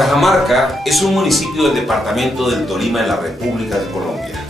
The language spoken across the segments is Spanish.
Cajamarca es un municipio del departamento del Tolima en la República de Colombia.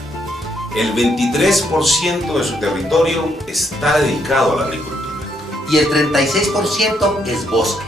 El 23% de su territorio está dedicado a la agricultura. Y el 36% es bosque,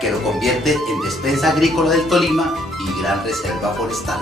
que lo convierte en despensa agrícola del Tolima y gran reserva forestal.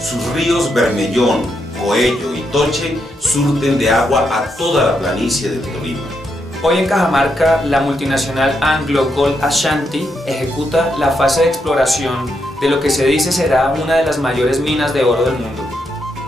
Sus ríos Bermellón, Coello y Toche surten de agua a toda la planicie del Tolima. Hoy en Cajamarca, la multinacional Anglo Gold Ashanti ejecuta la fase de exploración de lo que se dice será una de las mayores minas de oro del mundo.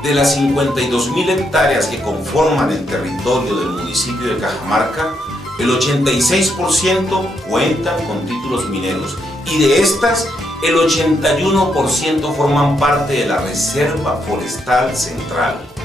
De las 52.000 hectáreas que conforman el territorio del municipio de Cajamarca, el 86% cuentan con títulos mineros y de estas, el 81% forman parte de la Reserva Forestal Central.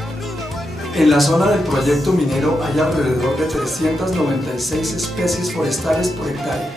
En la zona del proyecto minero hay alrededor de 396 especies forestales por hectárea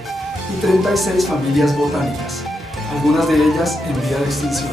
y 36 familias botánicas, algunas de ellas en vía de extinción.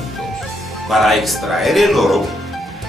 Para extraer el oro,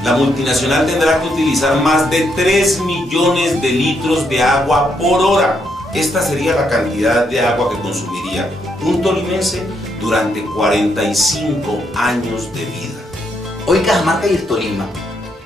la multinacional tendrá que utilizar más de 3 millones de litros de agua por hora. Esta sería la cantidad de agua que consumiría un tolimense durante 45 años de vida. Hoy Cajamarca y el Tolima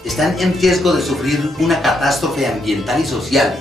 están en riesgo de sufrir una catástrofe ambiental y social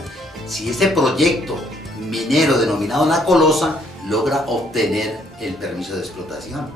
si este proyecto minero denominado La Colosa logra obtener el permiso de explotación.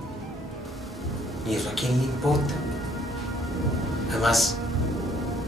¿Y eso a quién le importa? Además,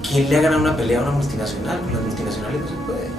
¿quién le ha ganado una pelea a una multinacional? Con las multinacionales no se puede.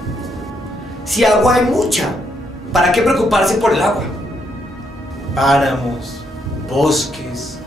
Si agua hay mucha, ¿para qué preocuparse por el agua? Páramos, bosques,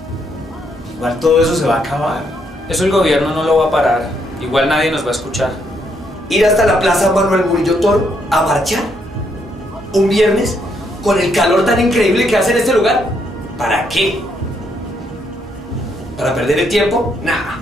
igual todo eso se va a acabar. Eso el gobierno no lo va a parar, igual nadie nos va a escuchar. Ir hasta la Plaza Manuel Murillo Toro a marchar. Un viernes, con el calor tan increíble que hace en este lugar. ¿Para qué? ¿Para perder el tiempo? Nada.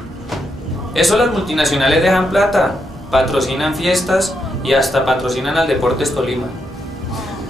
Eso las multinacionales dejan plata, patrocinan fiestas y hasta patrocinan al Deportes Tolima.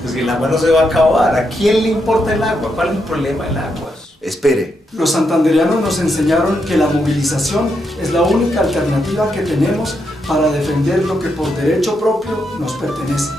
Es que el agua no se va a acabar. ¿A quién le importa el agua? ¿Cuál es el problema del agua? Espere. Los santandereanos nos enseñaron que la movilización es la única alternativa que tenemos para defender lo que por derecho propio nos pertenece.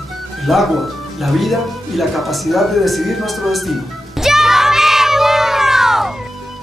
El agua, la vida y la capacidad de decidir nuestro destino. ¡Yo me uno!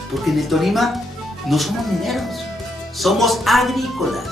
Porque en el Tolima no somos mineros, somos agrícolas.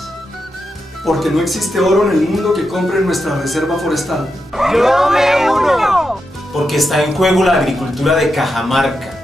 Porque no existe oro en el mundo que compre nuestra reserva forestal. ¡Yo me uno! Porque está en juego la agricultura de Cajamarca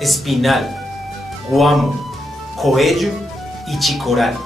Espinal, Guamo, Coello y Chicoral.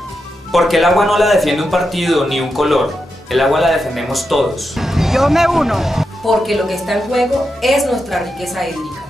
Porque el agua no la defiende un partido ni un color, el agua la defendemos todos. Yo me uno. Porque lo que está en juego es nuestra riqueza hídrica.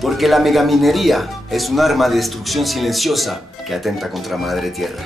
Porque la megaminería es un arma de destrucción silenciosa que atenta contra Madre Tierra.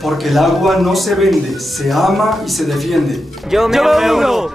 Porque el agua no se vende, se ama y se defiende. Yo me, uno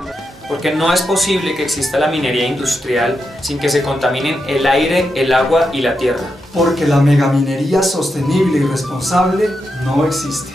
porque no es posible que exista la minería industrial sin que se contaminen el aire, el agua y la tierra. Porque la megaminería sostenible y responsable no existe.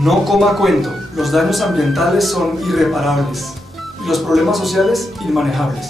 No coma cuento, los daños ambientales son irreparables y los problemas sociales inmanejables.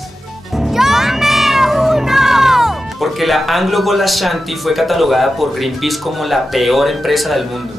¡Yo me uno! Porque la Anglo Gold Ashanti fue catalogada por Greenpeace como la peor empresa del mundo.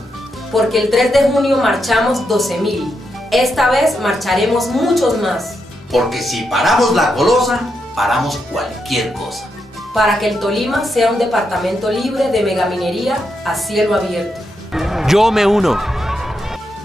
Porque el 3 de junio marchamos 12.000. Esta vez marcharemos muchos más. Porque si paramos la colosa, paramos cualquier cosa. Para que el Tolima sea un departamento libre de megaminería a cielo abierto. Yo me uno.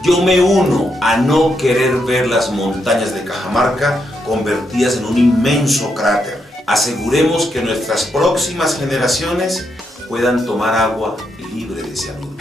Yo me uno a no querer ver las montañas de Cajamarca convertidas en un inmenso cráter. Aseguremos que nuestras próximas generaciones puedan tomar agua libre de salud.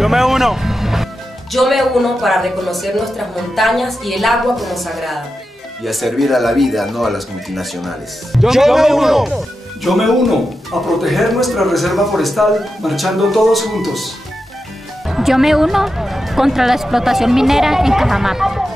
Yo me uno. Yo me uno para reconocer nuestras montañas y el agua como sagrada. Y a servir a la vida, no a las multinacionales. Yo, Yo me uno. Yo me uno a proteger nuestra reserva forestal marchando todos juntos. Yo me uno contra la explotación minera en Cajamarca.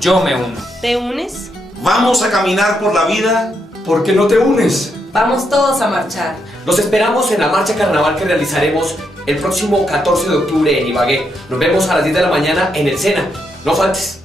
Yo me uno. ¿Te unes? Vamos a caminar por la vida. ¿Por qué no te unes? Vamos todos a marchar. Los esperamos en la marcha carnaval que realizaremos el próximo 14 de octubre en Ibagué. Nos vemos a las 10 de la mañana en el Sena. No faltes.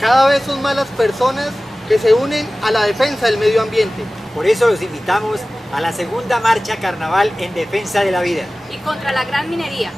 Cada vez son más las personas que se unen a la defensa del medio ambiente. Por eso los invitamos a la segunda marcha carnaval en defensa de la vida. Y contra la gran minería.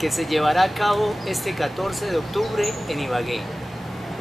Que se llevará a cabo este 14 de octubre en Ibagué.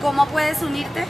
¿Cómo puedes unirte?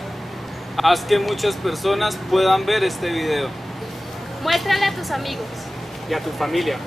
Haz que muchas personas puedan ver este video. Muéstrale a tus amigos. Y a tu familia.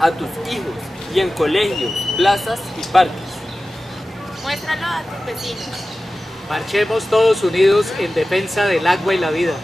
A tus hijos y en colegios, plazas y parques. Muéstralo a tus vecinos. Marchemos todos unidos en defensa del agua y la vida.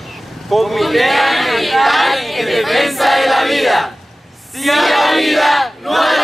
Comité Ambiental en defensa de la vida. Si la vida no hay